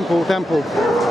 temple, temple.